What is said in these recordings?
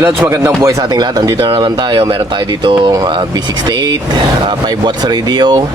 Hey lods, magandang buhay sa ating lahat. Andito na naman tayo. Meron tayo dito ah, B68, ah, 5 watts radio.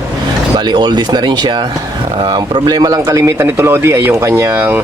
Bali, oldies na rin siya. Ah, ang problema lang kalimitan nito Lodi ay yung kanyang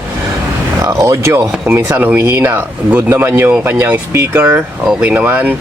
ah, audio. Kung minsan humihina. Good naman yung kanyang speaker. Okay naman.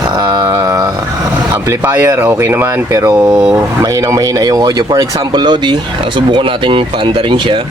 Ah, amplifier, okay naman. Pero mahinang mahina yung audio. For example Lodi, ah, subukan natin paanda rin siya.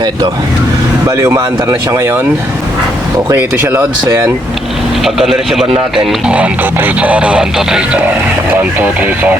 Ito. Bali, umaandar na siya ngayon. Okay, ito siya, Lods. Ayan. Pagka na-receive natin. 1, 2, 3, 4, 1, 2, 3, 4 1, 2, 3, 4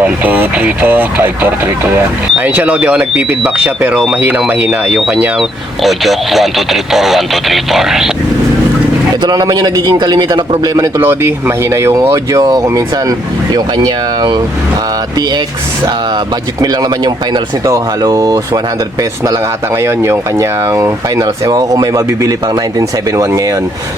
1, 2, 3, 4 5, 4, 3, 2, 1 Ayun siya, Lodi. Oh, nagpipidback siya pero mahinang mahina yung kanyang... Audio 1, 2, 3, 4 1, 2, 3, 4 Ito lang naman yung nagiging kalimitan na problema nito, Lodi. Mahina yung audio. Kung minsan, yung kanyang ah, TX, ah, budget meal lang naman yung finals nito. Halos 100 pesos na lang ata ngayon yung kanyang finals. Ewan ko kung may mabibili pang 1971 ngayon.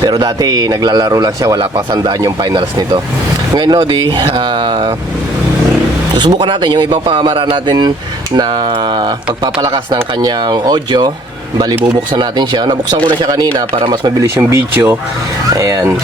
Pero dati, naglalaro lang siya. Wala pang sandaan yung finals nito. Ngayon, Lodi, ah... Susubukan natin yung ibang pamamaraan natin na pagpapalakas ng kanyang audio. Bali, bubuksan natin siya. Nabuksan ko na siya kanina para mas mabilis yung video. Ayan.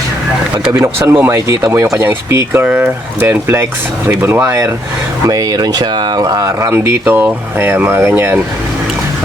Pagka binuksan mo, makikita mo yung kanyang speaker, then flex, ribbon wire. Mayroon siyang ah, RAM dito. Ayan, mga ganyan.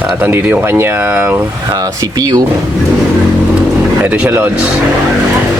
At andito yung kanyang ah, CPU. Ito siya, Lods.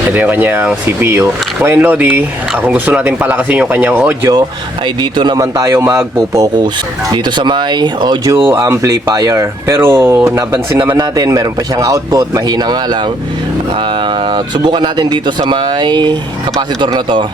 Ito yung kanyang CPU. Ngayon, Lodi, kung gusto natin palakasin yung kanyang audio, ay dito naman tayo magpo-focus. Dito sa may audio amplifier. Pero napansin naman natin, meron pa siyang output, mahina nga lang. Ah, subukan natin dito sa may capacitor na to.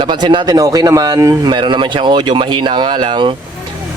Napansin natin, okay naman. Meron naman siyang audio, mahina nga lang.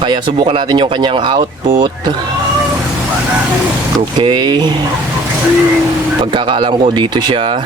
Kaya subukan natin yung kanyang output. Okay. Pagkakaalam ko dito siya.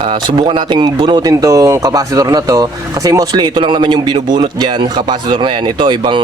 Ah, subukan nating bunutin tong capacitor na to kasi mostly ito lang naman yung binubunot diyan, capacitor na yan. Ito ibang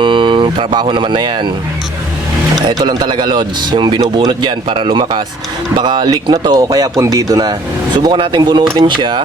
trabaho naman na yan. Ito lang talaga loads, yung binubunot diyan para lumakas. Baka leak na to o kaya pundido na. Subukan nating bunutin siya.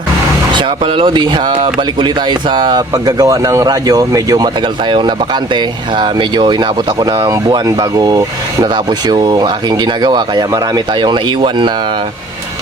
Siya nga pala Lodi, ah, balik ulit tayo sa paggagawa ng radyo. Medyo matagal tayong nabakante. Ah, medyo inabot ako ng buwan bago natapos yung aking ginagawa. Kaya marami tayong naiwan na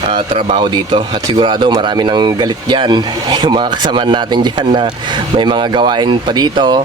ah, trabaho dito. At sigurado marami nang galit dyan. yung mga kasamaan natin dyan na may mga gawain pa dito.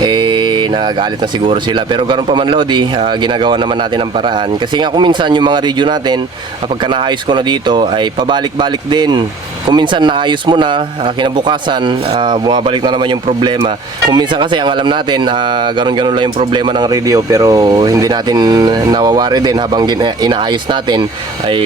Eh, nagagalit na siguro sila. Pero ganoon pa man Lodi, ah, ginagawa naman natin ang paraan. Kasi nga kung minsan yung mga radio natin, ah, pagka naayos ko na dito, ay pabalik-balik din. Kung minsan naayos mo na, ah, kinabukasan, ah, bumabalik na naman yung problema. Kung minsan kasi ang alam natin, ah, ganun-ganun lang yung problema ng radio pero hindi natin nawawari din habang inaayos natin ay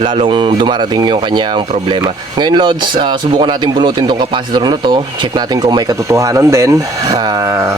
lalong dumarating yung kanyang problema. Ngayon Lods, ah, subukan natin bunutin tong capacitor na to. Check natin kung may katotohanan din. Ah,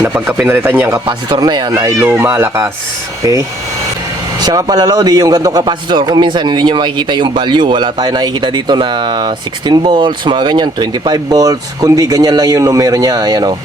na pagka niya ang capacitor na yan ay lumalakas. Okay? Siya nga pala Lodi, yung gantong capacitor, kung minsan hindi nyo makikita yung value, wala tayo nakikita dito na 16 volts, mga ganyan, 25 volts, kundi ganyan lang yung numero niya, ayan o.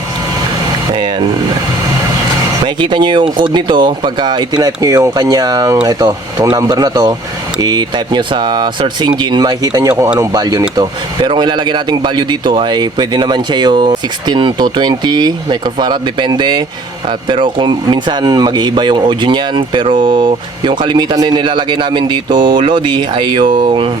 Makikita nyo yung code nito pagka ititype nyo yung kanyang ito, itong number na to, i-type nyo sa search engine, makikita nyo kung anong value nito. Pero ang ilalagay nating value dito ay pwede naman siya yung 16 to 20 microfarad, depende. At pero kung minsan mag-iiba yung audio niyan, pero yung kalimitan din nilalagay namin dito, Lodi, ay yung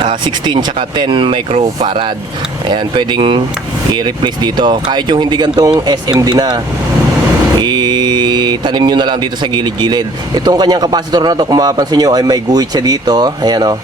ah, 16 tsaka 10 microfarad. Ayan, pwedeng i-replace dito. Kahit yung hindi gantong SMD na itanim nyo na lang dito sa gilid-gilid. Itong kanyang capacitor na to, kung mapapansin nyo, ay may guhit siya dito. Ayan o,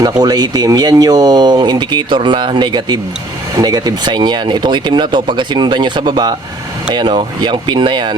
na kulay itim. Yan yung indicator na negative. Negative sign yan. Itong itim na to, pagka sinundan nyo sa baba, ayan o, yung pin na yan,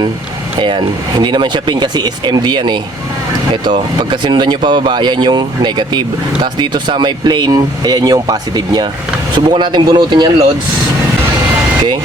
ayan, hindi naman siya pin kasi SMD yan eh. Ito, pagka sinundan nyo pa baba, yan yung negative. Tapos dito sa may plane, ayan yung positive niya. Subukan natin bunutin yan, loads. Okay?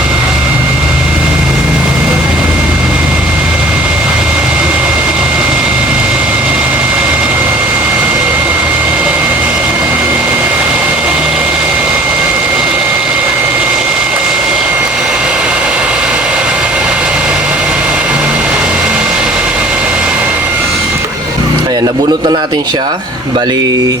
Ayan, nabunot na natin siya. Bali,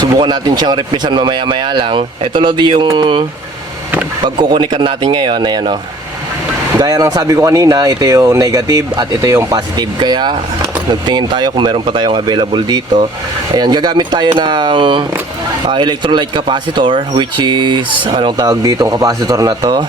subukan natin siyang replacean mamaya-maya lang. Ito Lodi yung pagkukunikan natin ngayon. Ayan o. Gaya ng sabi ko kanina, ito yung negative at ito yung positive. Kaya nagtingin tayo kung meron pa tayong available dito. Ayan, gagamit tayo ng ah, electrolyte capacitor which is anong tawag dito capacitor na to?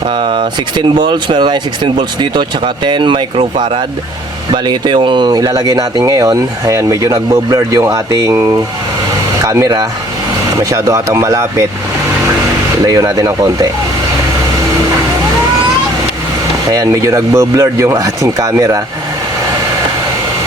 Ah, 16 volts, meron tayong 16 volts dito tsaka 10 microfarad. Bali ito yung ilalagay natin ngayon. Ayan, medyo nagbo-blurred yung ating camera. Masyado atang malapit. Ilayo natin ng konti. Ayan, medyo nagbo-blurred yung ating camera.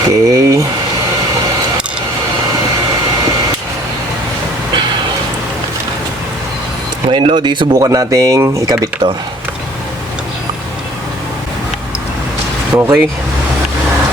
Okay. Ngayon, Lodi, subukan nating ikabit to. Okay.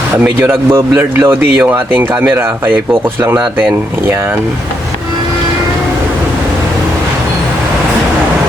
Ah, medyo nagbo-blurred, Lodi, yung ating camera. Kaya i-focus lang natin. Yan.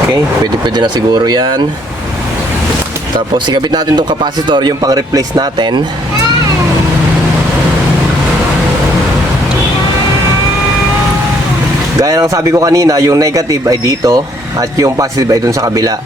Okay, pwede-pwede na siguro yan. Tapos, ikabit natin tong capacitor, yung pang-replace natin. Gaya ng sabi ko kanina, yung negative ay dito at yung positive ay dun sa kabila.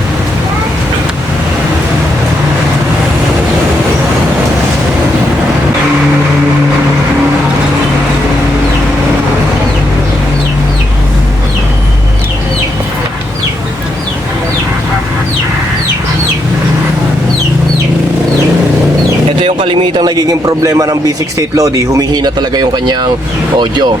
Ito yung kalimitang nagiging problema ng B68 Lodi, humihina talaga yung kanyang audio.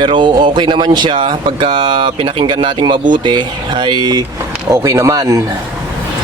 Pero okay naman siya pagka pinakinggan nating mabuti ay okay naman.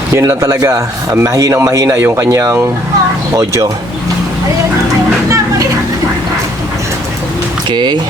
Yun lang talaga, ah, mahinang mahina yung kanyang audio. Okay.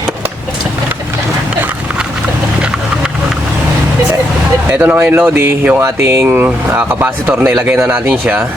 Ito na ngayon Lodi, yung ating ah, capacitor na ilagay na natin siya.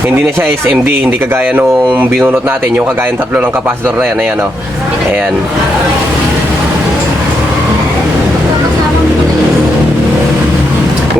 Hindi na siya SMD, hindi kagaya nung binunot natin, yung kagaya ng tatlo ng capacitor na yan, ayan o. Ayan.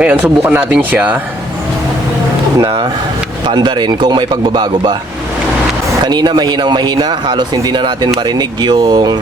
Ngayon, subukan natin siya na panda rin kung may pagbabago ba. Kanina mahinang mahina, halos hindi na natin marinig yung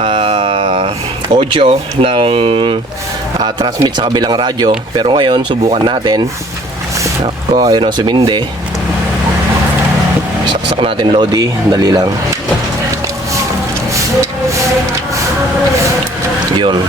ah, audio ng ah, transmit sa kabilang radyo. Pero ngayon, subukan natin. Ako, ayun ang sumindi. Saksak natin Lodi, dali lang. Yun.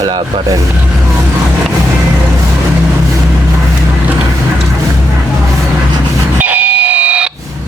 Wala pa rin.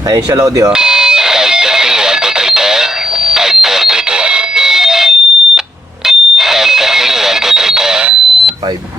Ayun siya Lodi oh. Sound testing 1234 54321. Sound testing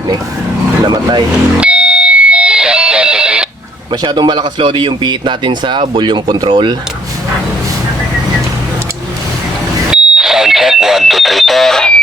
1234. 5 ni. Namatay. Check 123. Masyadong malakas Lodi yung pihit natin sa volume control. Sound check 1234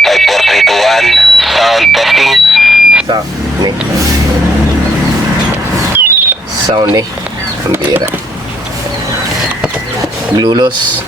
54321. Sound testing. Sa ni. Sound ni. Ang bira. Glulos.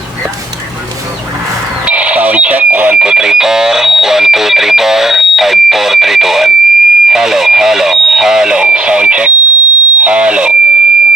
Sound check 1234 1234 54321. Hello, hello, hello. Sound check. Hello.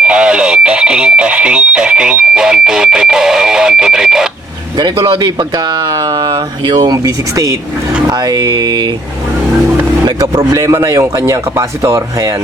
Hello. Testing, testing, testing. 1234 1234. Ganito Lodi, pagka yung B68 ay nagka-problema na yung kanyang kapasitor, ayan.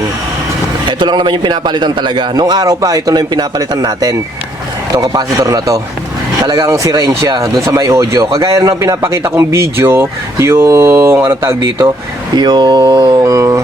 Ito lang naman yung pinapalitan talaga. Nung araw pa, ito na yung pinapalitan natin. Itong kapasitor na to. Talagang sirain siya dun sa may audio. Kagaya ng pinapakita kong video, yung ano tag dito, yung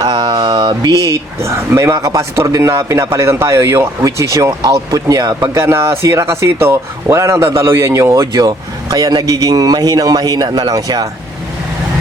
ah, B8, may mga kapasitor din na pinapalitan tayo, yung which is yung output niya. Pagka nasira kasi ito, wala nang dadaluyan yung audio. Kaya nagiging mahinang mahina na lang siya.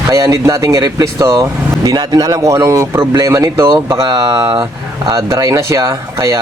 Kaya need nating i-replace to. Di natin alam kung anong problema nito. Baka ah, dry na siya. Kaya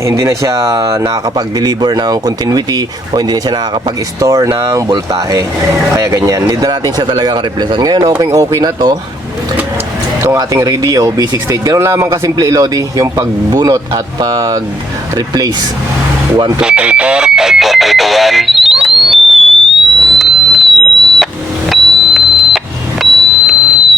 hindi na siya nakakapag-deliver ng continuity o hindi na siya nakakapag-store ng voltahe. Kaya ganyan. Need na natin siya talagang replace. Ngayon okay okay na to. Itong ating radio B68. Ganun lamang kasimple Lodi yung pagbunot at pag-replace. 1, 2, 3. 54 54321.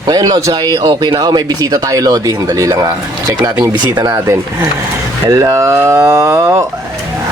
Ngayon, Lods, ay okay na. Oh, may bisita tayo, Lodi. Dali lang ah. Check natin yung bisita natin. Hello?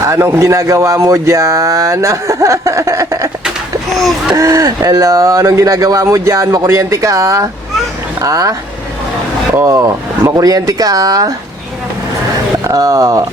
Anong ginagawa mo dyan? Hello? Anong ginagawa mo dyan? Makuryente ka ah? Ah? Oh, makuryente ka ah? Oh.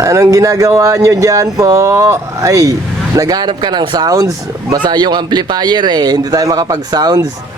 Anong ginagawa nyo dyan po? Ay, naghanap ka ng sounds? Basa yung amplifier eh. Hindi tayo makapag-sounds.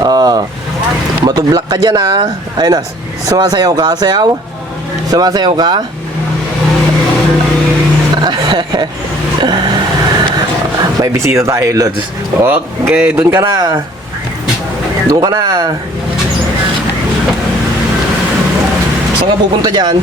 Oh. Matublak ka dyan ah. Ay na, sumasayaw ka? Sayaw? Sumasayaw ka? May bisita tayo, Lods. Okay, dun ka na. Doon ka na. Saan ka pupunta dyan?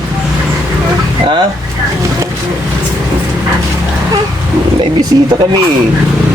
Ha? May bisita kami.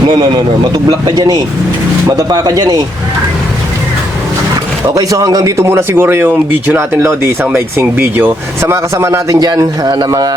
No, no, no, no. Matublak ka dyan eh. Madapa ka dyan eh. Okay, so hanggang dito muna siguro yung video natin, Lodi. Isang maiksing video. Sa mga kasama natin dyan ah, na mga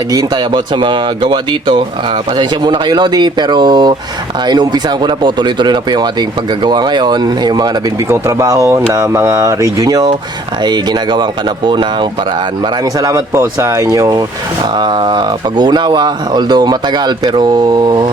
naghihintay about sa mga gawa dito, ah, pasensya muna kayo, Lodi. Pero uh, inuumpisahan ko na po. Tuloy-tuloy na po yung ating paggagawa ngayon. Yung mga nabinbig kong trabaho na mga radio nyo ay ginagawang ka na po ng paraan. Maraming salamat po sa inyong ah, pag-uunawa. Although matagal, pero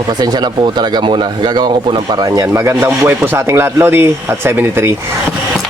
pasensya na po talaga muna. Gagawan ko po ng paraan yan. Magandang buhay po sa ating lahat, Lodi, at 73.